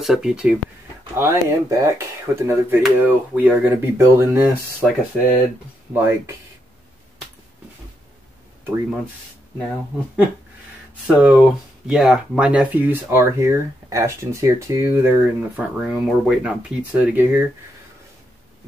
What's up YouTube? I am back with another video. We are going to be building this, like I said, like three months now. so, yeah, my nephews are here. Ashton's here too. They're in the front room. We're waiting on pizza to get here.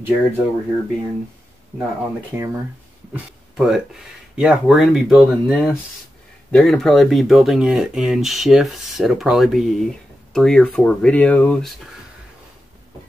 Jared's over here being not on the camera. but, yeah, we're going to be building this. They're going to probably be building it in shifts. It'll probably be three or four videos.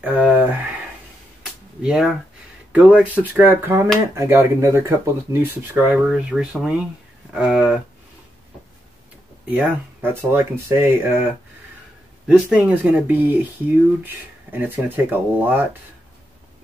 Uh, yeah. Go like, subscribe, comment. I got another couple of new subscribers recently. Uh, yeah, that's all I can say. Uh, this thing is going to be huge, and it's going to take a lot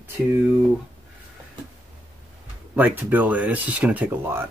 to like to build it. It's just going to take a lot.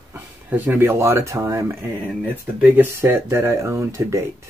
There's going to be a lot of time, and it's the biggest set that I own to date.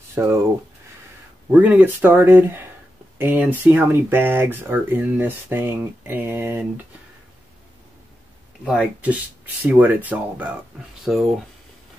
So, we're going to get started and see how many bags are in this thing and like just see what it's all about. So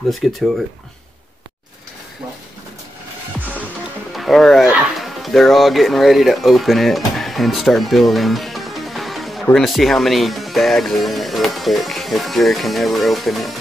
let's get to it. Alright, they're all getting ready to open it and start building. We're gonna see how many bags are in it real quick, if Jerry can ever open it.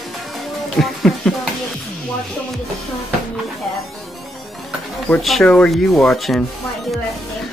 What show are you watching?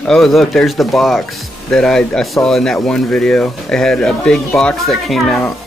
Oh, look, there's the box that I, I saw in that one video. It had a big box that came out.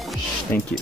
Thank you.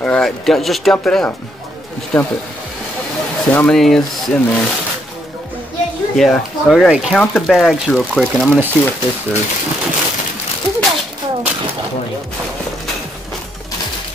Alright, just dump it out. Just dump it. See how many is in there. Yeah. Alright, count the bags real quick and I'm going to see what this is.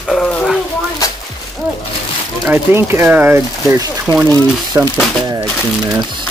Uh, I think uh, there's 20 something bags in this.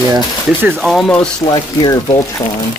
Yeah, this is almost like your Voltron.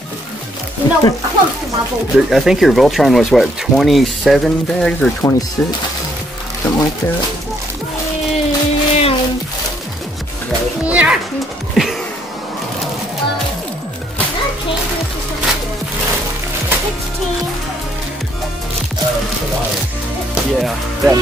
No, close to my Voltron. I think your Voltron was what, 27 bags or 26? Something like that.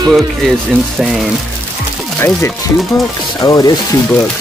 Book is insane. Is it two books? Oh, it is two books.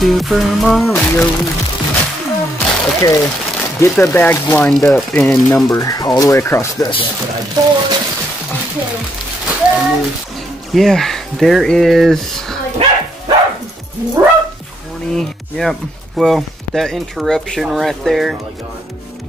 Super Mario. Okay, get the bags lined up in number all the way across this. Yeah, there is 20. Yep, well, that interruption right there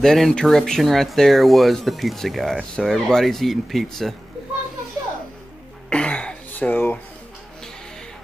that interruption right there was the pizza guy. So everybody's eating pizza. so,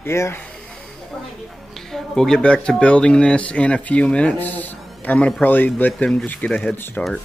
yeah. We'll get back to building this in a few minutes. I'm going to probably let them just get a head start.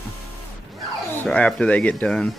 So after they get done.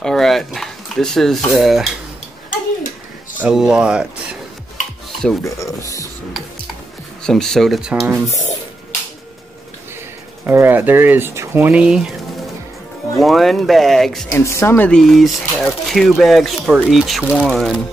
Alright, this is uh, a lot. Sodas. Some soda time. Alright, there is 21 bags, and some of these have two bags for each one.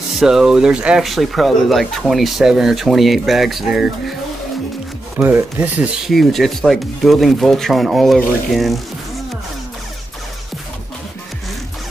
So there's actually probably like 27 or 28 bags there. But this is huge. It's like building Voltron all over again.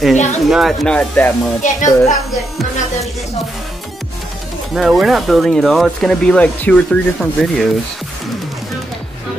And yeah, not not that much. Yeah, no, I'm good. I'm not building this all. No, we're not building it all. It's gonna be like two or three different videos.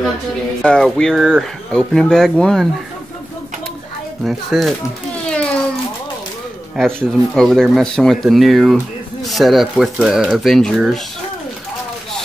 Uh, we're opening bag one. That's it. Ashley's over there messing with the new setup with the Avengers.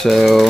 So,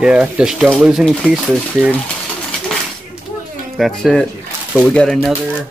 yeah, just don't lose any pieces, dude. That's it. But we got another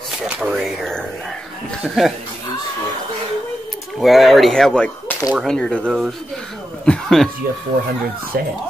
separator. well, I already have like 400 of those. you have 400 sets.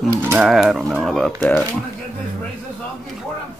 Mm, I don't know about that.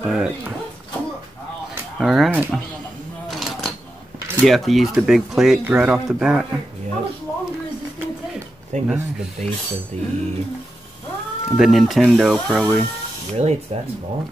But, alright. You have to use the big plate right off the bat. Yep. I think nice. this going to take? Think this is the base of the... The Nintendo, probably. Really? It's that small?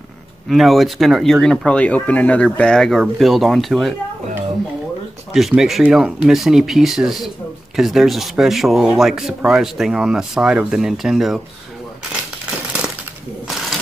No, it's gonna. You're gonna probably open another bag or build onto it. Oh. Just make sure you don't miss any pieces because there's a special like surprise thing on the side of the Nintendo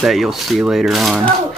that you'll see later on.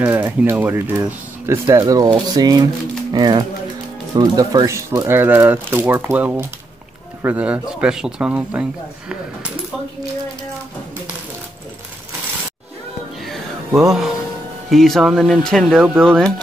Uh, you know what it is. It's that little scene. Yeah. The, the first, or the, the warp level for the special tunnel thing. Well, he's on the Nintendo building.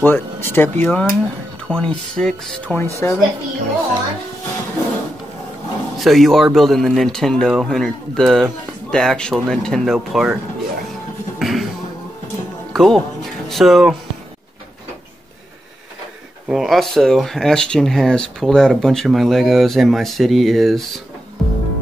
What step you on? 26, 27? Step you on. So you are building the Nintendo, inter- the the actual Nintendo part. Yeah. Cool. So, well, also Ashton has pulled out a bunch of my Legos, and my city is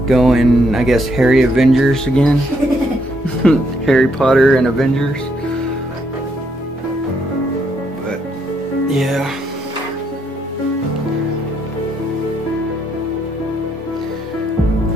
going, I guess, Harry Avengers again. Harry Potter and Avengers. Yeah.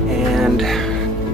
And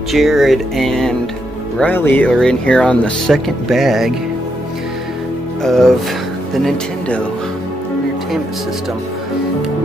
Jared and Riley are in here on the second bag of the Nintendo Entertainment System.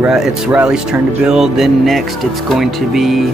It's Riley's turn to build, then next it's going to be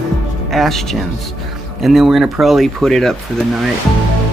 Ashton's. And then we're going to probably put it up for the night,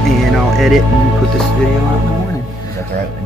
and I'll edit and put this video out in the morning. Is that right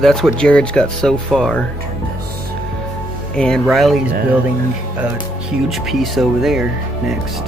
That's what Jared's got so far. And Riley's Yeah. building a huge piece over there next.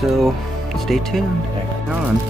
So stay tuned. On.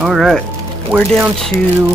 All right, we're down to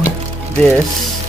this.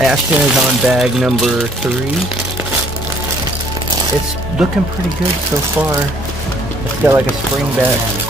Ashton is on bag number three. It's looking pretty good so far. It's got like a spring back.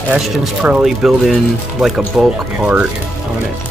Around. Ashton's probably building like a bulk part on it.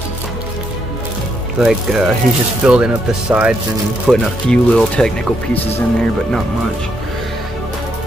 Like uh, he's just building up the sides and putting a few little technical pieces in there, but not much.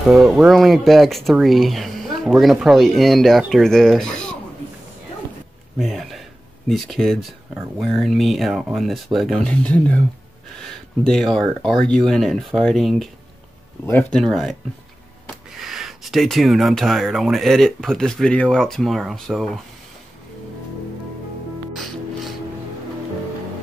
But we're only at bag three. We're gonna probably end after this. Man, these kids are wearing me out on this Lego Nintendo. They are arguing and fighting left and right. Stay tuned, I'm tired. I want to edit, put this video out tomorrow, so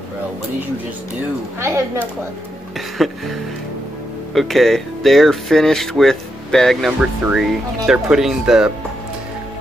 Bro, what did you just do? I have no clue. Okay, they're finished with bag number three. They're putting the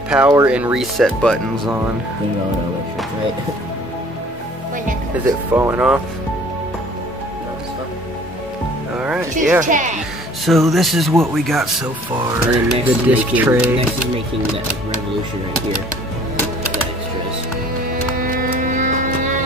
power and reset buttons on. Put it on electric, right? My neck. Is it falling off? No, it's fine. Alright, Choose yeah. tag. So this is what we got so far. And The is disc making, tray. Next is making that revolution right here. The extras.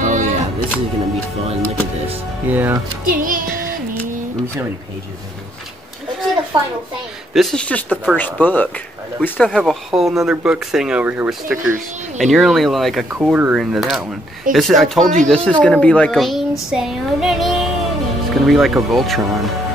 Oh yeah, this is gonna be fun. Look at this. Yeah. Let me see how many pages it is. Let's see the final thing. This is just the first uh, book. We still have a whole nother book sitting over here with stickers. And you're only like a quarter into that one. This is I told you this is gonna be like a it's gonna be like a Voltron.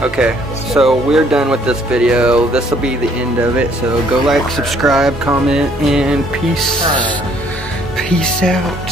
Okay, so we're done with this video. This will be the end of it. So go like, subscribe, comment, and peace. Peace out.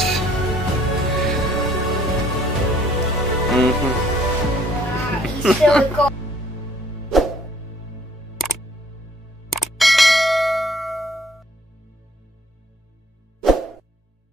Mm-hmm.